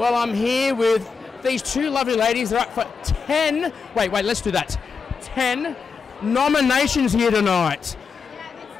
Well, I'm here with these two lovely ladies. They're up for 10. Wait, wait, let's do that. 10 nominations here tonight.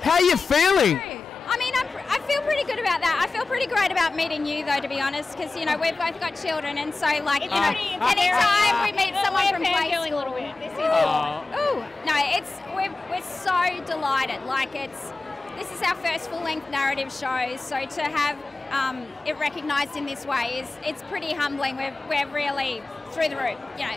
How are you feeling? I mean, I'm, I feel pretty good about that. I feel pretty great about meeting you, though, to be honest, because you know we've both got children, and so like you know, Uh, anytime we meet someone from place, a little bit. this is Aw. ooh, no, it's we're, we're so delighted. Like it's this is our first full-length narrative show, so to have um, it recognised in this way is it's pretty humbling. We're we're really through the roof, know,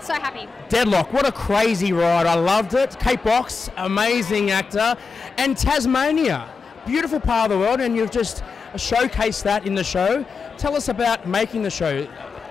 so happy. Deadloch, what a crazy ride. I loved it. Kate Box, amazing actor. And Tasmania, beautiful part of the world, and you've just showcased that in the show. Tell us about making the show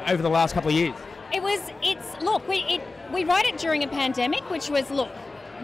over the last couple of years. It was. It's look. We it, we wrote it during a pandemic, which was look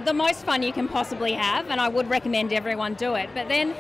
the most fun you can possibly have, and I would recommend everyone do it. But then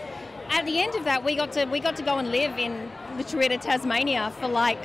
at the end of that, we got to we got to go and live in the Trinidad, Tasmania for like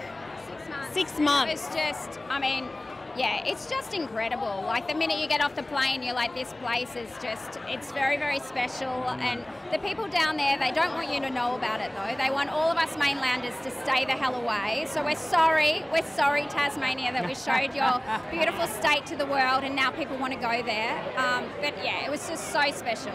Six months. Six months. It was just, I mean, yeah, it's just incredible. Like the minute you get off the plane, you're like, this place is just, it's very, very special. And the people down there, they don't want you to know about it though. They want all of us mainlanders to stay the hell away. So we're sorry, we're sorry, Tasmania, that we showed your beautiful state to the world and now people want to go there. Um, but yeah, it was just so special.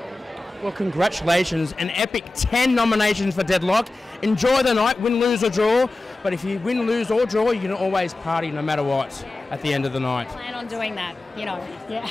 Well, congratulations. An epic 10 nominations for Deadloch. Enjoy the night, win, lose, or draw. But if you win, lose, or draw, you can always party no matter what at the end of the night. plan on doing that. You know. Yeah.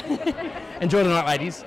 Enjoy the night, ladies.